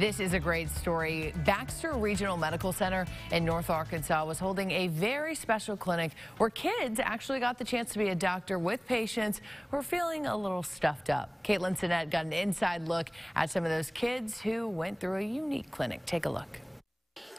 This is a great story. Baxter Regional Medical Center in North Arkansas was holding a very special clinic where kids actually got the chance to be a doctor with patients who are feeling a little stuffed up. Caitlin Sinnett got an inside look at some of those kids who went through a unique clinic. Take a look.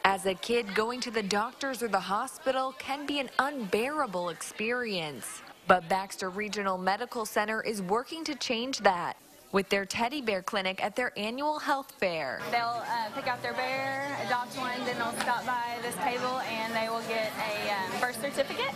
As a kid, going to the doctors or the hospital can be an unbearable experience. But Baxter Regional Medical Center is working to change that with their teddy bear clinic at their annual health fair. They'll uh, pick out their bear, adopt one, then they'll stop by this table and they will get a um, birth certificate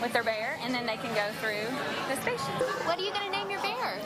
with their bear, and then they can go through the station. What are you going to name your bear?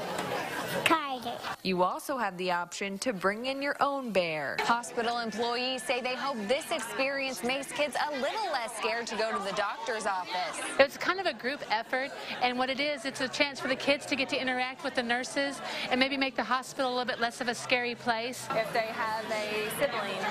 Carter. You also have the option to bring in your own bear. Hospital employees say they hope this experience makes kids a little less scared to go to the doctor's office. It's kind of a group effort, and what it is, it's a chance for the kids to get to interact with the nurses and maybe make the hospital a little bit less of a scary place. If they have a sibling,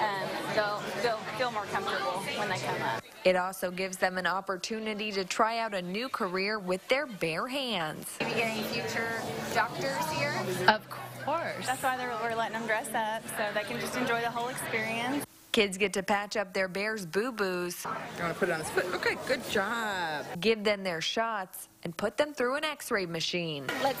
um, they'll, they'll feel more comfortable when they come up. It also gives them an opportunity to try out a new career with their bare hands. Maybe getting future doctors here? Of course. That's why we're letting them dress up so they can just enjoy the whole experience. Kids get to patch up their bear's boo-boos. You want to put it on his foot? Okay, good job. Give them their shots and put them through an x-ray machine. Let's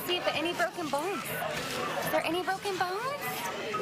see if any broken bones. Is there any broken bones?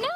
No.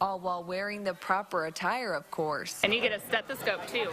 All while wearing the proper attire, of course. And you get a stethoscope, too.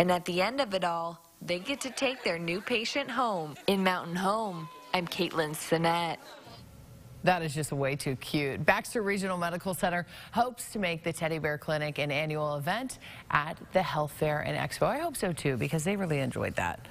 And at the end of it all, they get to take their new patient home. In Mountain Home, I'm Caitlin Sinnett. That is just way too cute. Baxter Regional Medical Center hopes to make the Teddy Bear Clinic an annual event at the Health Fair and Expo. I hope so too because they really enjoyed that.